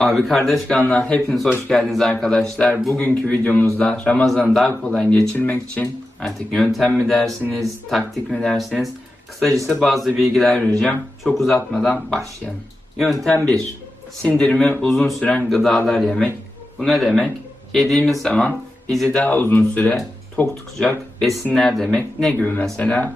Abi kardeş kanalına hepiniz hoş geldiniz arkadaşlar. Bugünkü videomuzda Ramazan'ı daha kolay geçirmek için artık yöntem mi dersiniz, taktik mi dersiniz? Kısacası bazı bilgiler vereceğim. Çok uzatmadan başlayalım. Yöntem 1. Sindirimi uzun süren gıdalar yemek. Bu ne demek? Yediğimiz zaman bizi daha uzun süre tok tutacak besinler demek. Ne gibi mesela?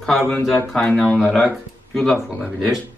Karbonhidrat kaynağı olarak yulaf olabilir.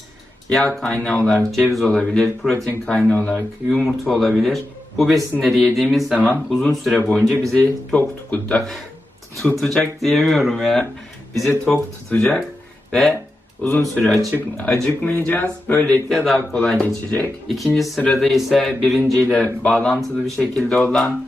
Yağ kaynağı olarak ceviz olabilir, protein kaynağı olarak yumurta olabilir. Bu besinleri yediğimiz zaman uzun süre boyunca bizi tok tutacak. tutacak diyemiyorum ya. Bizi tok tutacak ve uzun süre açık, acıkmayacağız. Böylelikle daha kolay geçecek. İkinci sırada ise birinciyle bağlantılı bir şekilde olan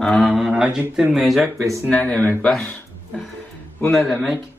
aa, acıktırmayacak besinler yemek var. Bu ne demek?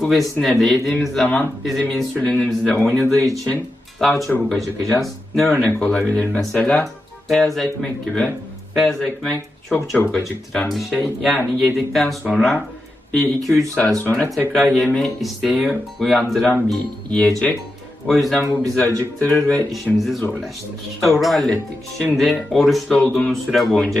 Bu besinleri de yediğimiz zaman bizim insülinimizle oynadığı için daha çabuk acıkacağız. Ne örnek olabilir mesela? Beyaz ekmek gibi. Beyaz ekmek çok çabuk acıktıran bir şey. Yani yedikten sonra bir 2-3 saat sonra tekrar yeme isteği uyandıran bir yiyecek. O yüzden bu bizi acıktırır ve işimizi zorlaştırır. Doğru hallettik. Şimdi oruçlu olduğumuz süre boyunca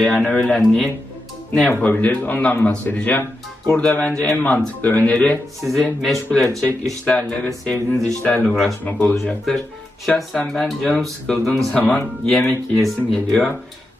yani öğlenliğin ne yapabiliriz ondan bahsedeceğim. Burada bence en mantıklı öneri sizi meşgul edecek işlerle ve sevdiğiniz işlerle uğraşmak olacaktır. Şahsen ben canım sıkıldığım zaman yemek yiyesim geliyor.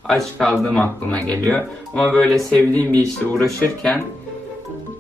Aç kaldığım aklıma geliyor. Ama böyle sevdiğim bir işle uğraşırken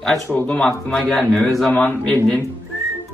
aç olduğum aklıma gelmiyor ve zaman bildiğin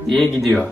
diye gidiyor.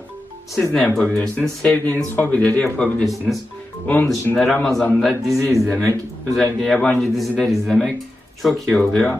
Siz ne yapabilirsiniz? Sevdiğiniz hobileri yapabilirsiniz. Onun dışında Ramazan'da dizi izlemek, özellikle yabancı diziler izlemek çok iyi oluyor.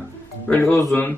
Böyle uzun,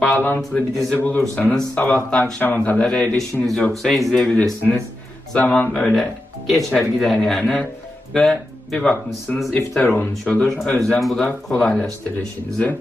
bağlantılı bir dizi bulursanız sabahtan akşama kadar eğer işiniz yoksa izleyebilirsiniz. Zaman böyle geçer gider yani ve bir bakmışsınız iftar olmuş olur. O yüzden bu da kolaylaştırır işinizi.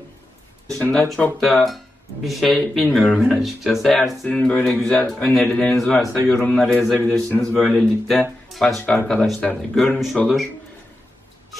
Dışında çok da bir şey bilmiyorum ben açıkçası. Eğer sizin böyle güzel önerileriniz varsa yorumlara yazabilirsiniz. Böylelikle başka arkadaşlar da görmüş olur.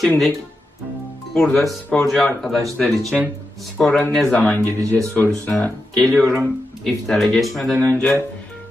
Şimdi burada sporcu arkadaşlar için spora ne zaman gideceğiz sorusuna geliyorum iftara geçmeden önce.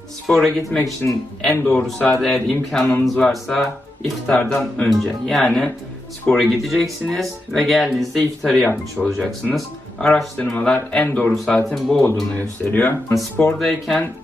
Spora gitmek için en doğru saat eğer imkanınız varsa iftardan önce. Yani spora gideceksiniz ve geldiğinizde iftarı yapmış olacaksınız. Araştırmalar en doğru saatin bu olduğunu gösteriyor. Spordayken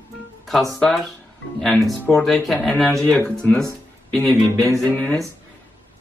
kaslar yani spordayken enerji yakıtınız bir nevi benzininiz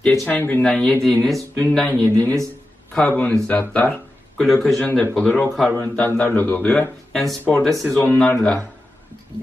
geçen günden yediğiniz, dünden yediğiniz karbonhidratlar, glukojen depoları o karbonhidratlarla doluyor. Yani sporda siz onlarla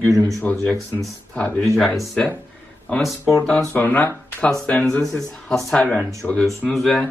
yürümüş olacaksınız tabiri caizse. Ama spordan sonra kaslarınıza siz hasar vermiş oluyorsunuz ve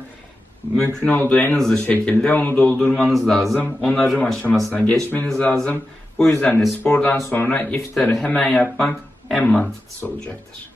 mümkün olduğu en hızlı şekilde onu doldurmanız lazım. Onarım aşamasına geçmeniz lazım. Bu yüzden de spordan sonra iftarı hemen yapmak en mantıklısı olacaktır.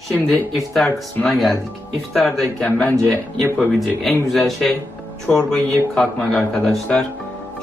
Şimdi iftar kısmına geldik. İftardayken bence yapabilecek en güzel şey çorba yiyip kalkmak arkadaşlar.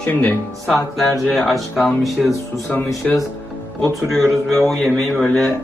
Şimdi saatlerce aç kalmışız, susamışız, oturuyoruz ve o yemeği böyle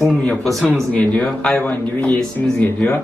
bum yapasımız geliyor. Hayvan gibi yiyesimiz geliyor.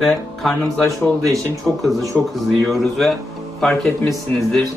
Ve karnımız aç olduğu için çok hızlı çok hızlı yiyoruz ve fark etmişsinizdir.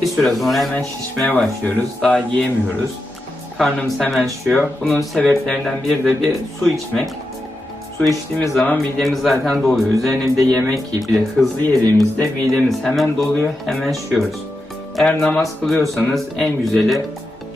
Bir süre sonra hemen şişmeye başlıyoruz. Daha yiyemiyoruz. Karnımız hemen şişiyor. Bunun sebeplerinden biri de bir su içmek. Su içtiğimiz zaman midemiz zaten doluyor. Üzerine bir de yemek yiyip bir de hızlı yediğimizde midemiz hemen doluyor, hemen şişiyoruz. Eğer namaz kılıyorsanız en güzeli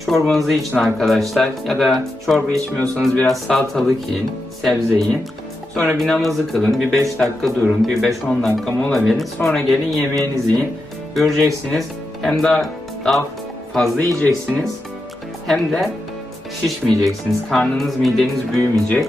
çorbanızı için arkadaşlar ya da çorba içmiyorsanız biraz salatalık yiyin, sebze yiyin. Sonra bir namazı kılın, bir 5 dakika durun, bir 5-10 dakika mola verin. Sonra gelin yemeğinizi yiyin. Göreceksiniz hem daha, daha fazla yiyeceksiniz hem de şişmeyeceksiniz. Karnınız, mideniz büyümeyecek.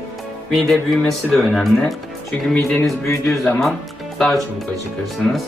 Mide büyümesi de önemli. Çünkü mideniz büyüdüğü zaman daha çabuk acıkırsınız.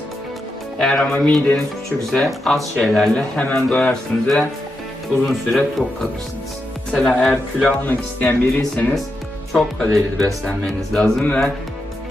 Eğer ama mideniz küçükse az şeylerle hemen doyarsınız ve uzun süre tok kalırsınız. Mesela eğer kilo almak isteyen biriyseniz çok kalorili beslenmeniz lazım ve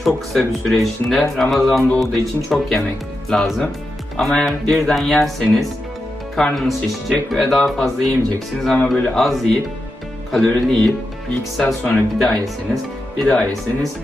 çok kısa bir süre içinde Ramazan'da olduğu için çok yemek lazım. Ama eğer birden yerseniz karnınız şişecek ve daha fazla yemeyeceksiniz ama böyle az yiyip kalorili yiyip bir iki saat sonra bir daha yeseniz bir daha yeseniz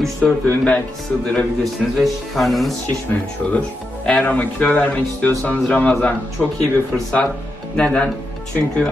3-4 öğün belki sığdırabilirsiniz ve karnınız şişmemiş olur. Eğer ama kilo vermek istiyorsanız Ramazan çok iyi bir fırsat. Neden? Çünkü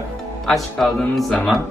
aç kaldığınız zaman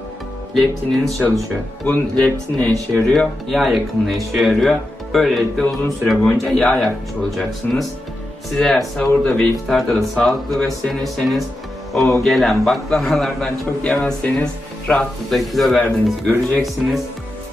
leptininiz çalışıyor. Bu leptin ne işe yarıyor? Yağ yakımına işe yarıyor. Böylelikle uzun süre boyunca yağ yakmış olacaksınız. Siz eğer sahurda ve iftarda da sağlıklı beslenirseniz o gelen baklavalardan çok yemezseniz rahatlıkla kilo verdiğinizi göreceksiniz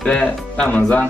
ve Ramazan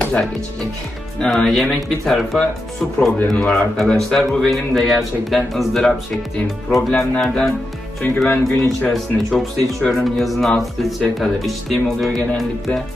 güzel geçecek. Ee, yemek bir tarafa su problemi var arkadaşlar. Bu benim de gerçekten ızdırap çektiğim problemlerden. Çünkü ben gün içerisinde çok su içiyorum. Yazın 6 litreye kadar içtiğim oluyor genellikle.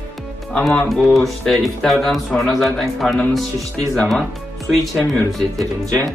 Ama bu işte iftardan sonra zaten karnımız şiştiği zaman su içemiyoruz yeterince.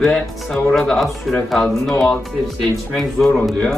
Ve sahura da az süre kaldığında o 6 litre içmek zor oluyor.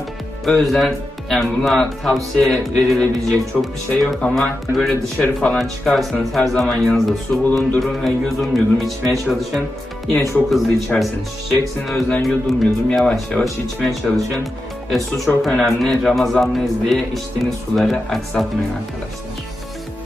O yüzden yani buna tavsiye verilebilecek çok bir şey yok ama böyle dışarı falan çıkarsanız her zaman yanınızda su bulundurun ve yudum yudum içmeye çalışın. Yine çok hızlı içerseniz şişeceksiniz. O yüzden yudum yudum yavaş yavaş içmeye çalışın. Ve su çok önemli. Ramazanlıyız diye içtiğiniz suları aksatmayın arkadaşlar.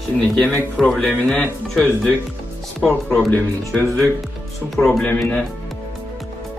Şimdi yemek problemini çözdük. Spor problemini çözdük. Su problemini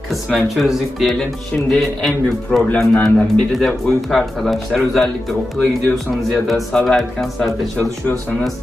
kısmen çözdük diyelim. Şimdi en büyük problemlerden biri de uyku arkadaşlar. Özellikle okula gidiyorsanız ya da sabah erken saatte çalışıyorsanız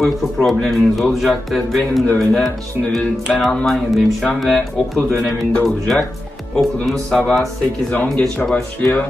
uyku probleminiz olacaktır. Benim de öyle. Şimdi ben Almanya'dayım şu an ve okul döneminde olacak. Okulumuz sabah 8'e 10 geçe başlıyor.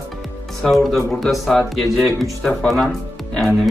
Sahur da burada saat gece 3'te falan yani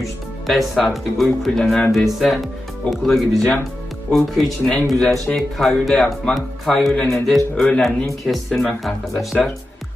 3-5 saatlik uykuyla neredeyse okula gideceğim. Uyku için en güzel şey kayyule yapmak. Kayyule nedir? Öğlenliğin kestirmek arkadaşlar.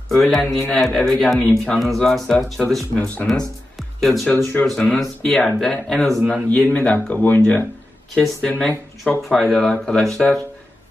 Öğlenliğin eğer eve gelme imkanınız varsa çalışmıyorsanız ya da çalışıyorsanız bir yerde en azından 20 dakika boyunca kestirmek çok faydalı arkadaşlar.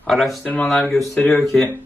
Araştırmalar gösteriyor ki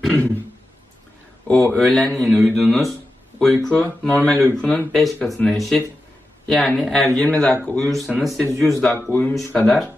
o öğlenliğin uyuduğunuz uyku normal uykunun 5 katına eşit. Yani eğer 20 dakika uyursanız siz 100 dakika uyumuş kadar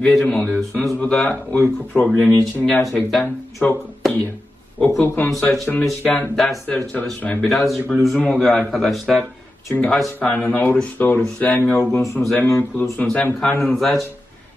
verim alıyorsunuz. Bu da uyku problemi için gerçekten çok iyi. Okul konusu açılmışken derslere çalışmaya birazcık lüzum oluyor arkadaşlar. Çünkü aç karnına oruçlu oruçlu hem yorgunsunuz hem uykulusunuz hem karnınız aç.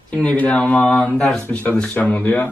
Şimdi bir de aman ders mi çalışacağım oluyor.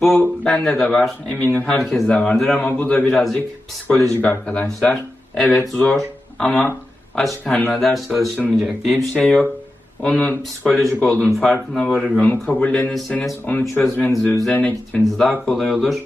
Bu bende de var. Eminim herkeste vardır ama bu da birazcık psikolojik arkadaşlar. Evet zor ama aç karnına ders çalışılmayacak diye bir şey yok. Onun psikolojik olduğunu farkına varır onu kabullenirseniz onu çözmeniz üzerine gitmeniz daha kolay olur.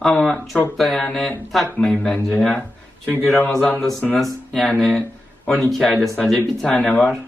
Ama çok da yani takmayın bence ya. Çünkü Ramazan'dasınız. Yani 12 ayda sadece bir tane var.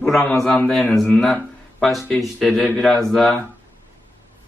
Bu Ramazan'da en azından başka işleri biraz daha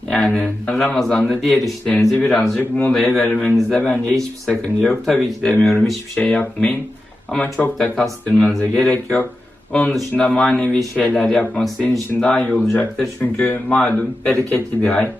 yani Ramazan'da diğer işlerinizi birazcık molaya vermenizde bence hiçbir sakınca yok. Tabii ki demiyorum hiçbir şey yapmayın. Ama çok da kastırmanıza gerek yok. Onun dışında manevi şeyler yapmak senin için daha iyi olacaktır. Çünkü malum bereketli bir ay.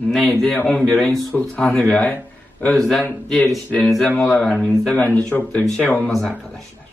Neydi? 11 ayın sultanı bir ay. O yüzden diğer işlerinize mola vermenizde bence çok da bir şey olmaz arkadaşlar.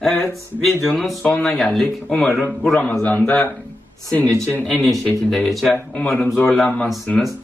Evet videonun sonuna geldik. Umarım bu Ramazan'da sizin için en iyi şekilde geçer. Umarım zorlanmazsınız.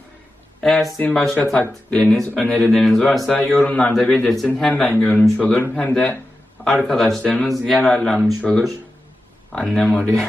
Eğer sizin başka taktikleriniz, önerileriniz varsa yorumlarda belirtin. Hem ben görmüş olurum hem de arkadaşlarımız yararlanmış olur. Annem oraya.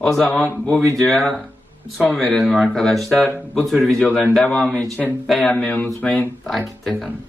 o zaman bu videoya son verelim arkadaşlar. Bu tür videoların devamı için beğenmeyi unutmayın. Takipte kalın.